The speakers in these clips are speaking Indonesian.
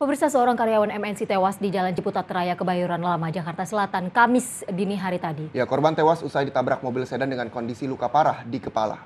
Pemirsa seorang karyawan MNC tewas di Jalan Ciputat Raya Kebayoran Lama, Jakarta Selatan, Kamis dini hari tadi. Ya, korban tewas usai ditabrak mobil sedan dengan kondisi luka parah di kepala.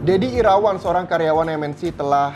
Dedi Irawan, seorang karyawan MNC telah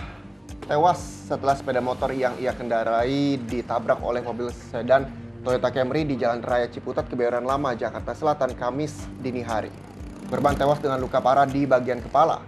tewas setelah sepeda motor yang ia kendarai ditabrak oleh mobil sedan Toyota Camry di Jalan Raya Ciputat, Kebayoran Lama, Jakarta Selatan, Kamis dini hari. Korban tewas dengan luka parah di bagian kepala.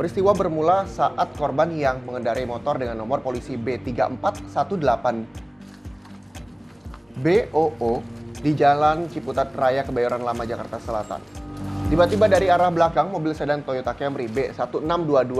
Peristiwa bermula saat korban yang mengendarai motor dengan nomor polisi B3418 BOO di Jalan Ciputat Raya Kebayoran Lama Jakarta Selatan. Tiba-tiba dari arah belakang mobil sedan Toyota Camry B1622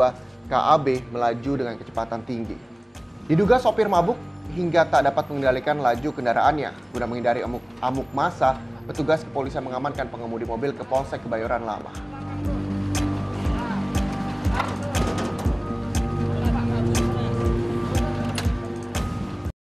KAB melaju dengan kecepatan tinggi. Diduga sopir mabuk hingga tak dapat mengendalikan laju kendaraannya. Guna menghindari amuk, amuk masa, Petugas kepolisian mengamankan pengemudi mobil ke Polsek Kebayoran Lama.